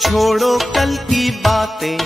छोड़ो कल की बातें,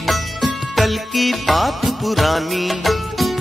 कल की बात पुरानी।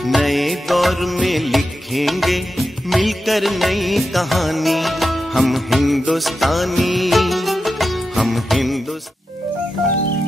नए दौर में लिखेंगे मिलकर नई कहानी। हम हिंदुस्तानी हम हिंदुस्तानी।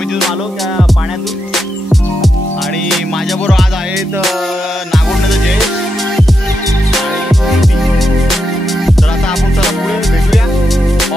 आम्ही तिथून आलो त्या पाण्यातून. आणि माझ्याबरोबर आज आहेत अ, नागोंडचं जय तर आता आपण चला पुढे भेटूया.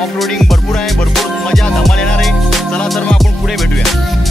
ऑफ रोडिंग भरपूर आहे भरपूर मजा धमाल येणार आहे. चला तर मग आपण पुढे भेटूया.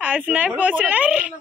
आज नाही पोचणार.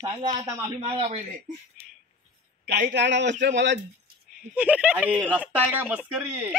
सांगा आता माफी मागा पहिले. काही कारणावश मला रस्ता आहे काय मस्करी आहे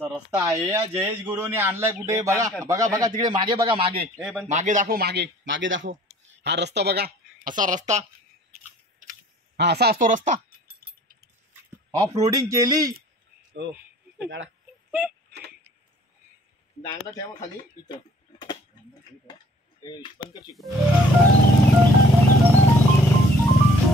असा रस्ता आहे या जयेश गुरुने आणलाय कुठे बघा बघा बघा तिकडे मागे बघा मागे मागे दाखव मागे मागे दाखव हा रस्ता बघा असा रस्ता हा असा असतो रस्ता ऑफ रोडिंग केली हो दांडा ठेवा खाली इथं ए, बंद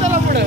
कर पुढे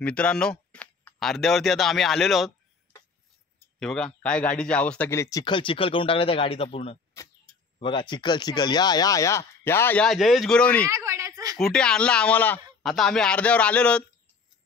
मित्रांनो अर्ध्यावरती आता आम्ही आलेलो आहोत. हे बघा काय गाडीची अवस्था केली. चिखल चिखल करून टाकला त्या गाडीचा पूर्ण. बघा चिखल चिखल. या या या या या. जयेश गुरवणी. कुठे आणला आम्हाला? आता आम्ही अर्ध्यावर आलेलो आहोत.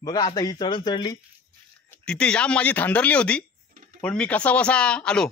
बघा आता ही चढण चढली. तिथे जाम माझी थांदरली होती. पण मी कसा बसा आलो.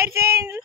Word change.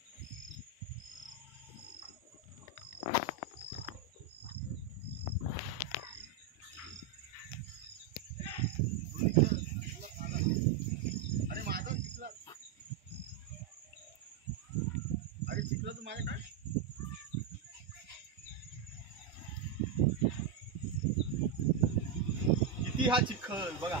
हा चिखल बघा.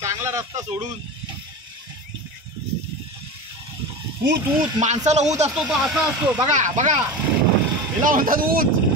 चांगला रस्ता सोडून. ऊत ऊत. माणसाला ऊत असतो तो असा असतो. बघा बघा. हिला म्हणतात ऊत.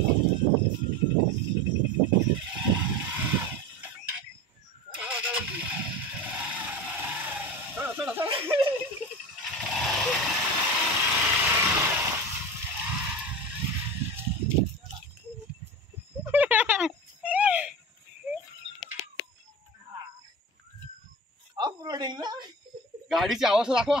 गाडीची अवस्था दाखवा.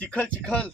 चिखल चिखल.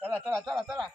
चला चला चला चला.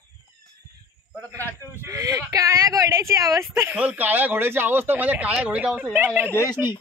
काळ्या घोड्याची अवस्था. चल काळ्या घोड्याची अवस्था माझ्या काळ्या घोड्याची अवस्था. या या जयेशनी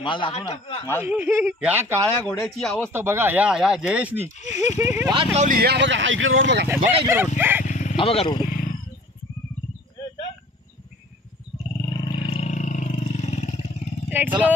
मला दाखव ना. मला या काळ्या घोड्याची अवस्था बघा. या या जयेशनी वाट लावली. या बघा. हा इकडे रोड बघा. बघा इकडे रोड. हा बघा रोड. चला.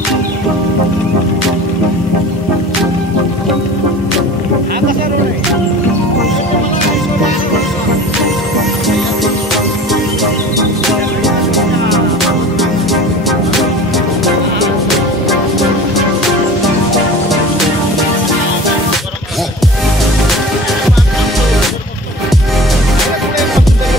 हा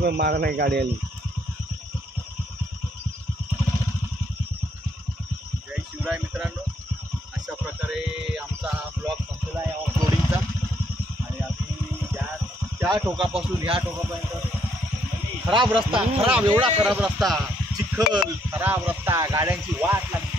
माग नाही गाडी आली जय शिवराय मित्रांनो. अशा प्रकारे आमचा ब्लॉग संपलेला आहे ऑफ रोडिंगचा आणि आम्ही त्या त्या टोकापासून ह्या टोकापर्यंत खराब रस्ता खराब एवढा खराब रस्ता चिखल खराब रस्ता गाड्यांची वाट लागली.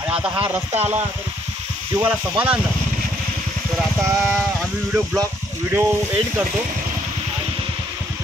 आणि आता हा रस्ता आला तर जीवाला समाधान झालं. तर आता आम्ही व्हिडिओ ब्लॉग व्हिडिओ एंड करतो.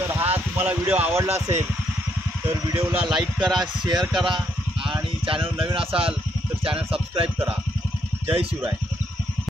तर हा तुम्हाला व्हिडिओ आवडला असेल तर व्हिडिओला लाईक करा शेअर करा आणि चॅनल नवीन असाल तर चॅनल सबस्क्राईब करा. जय शिवराय.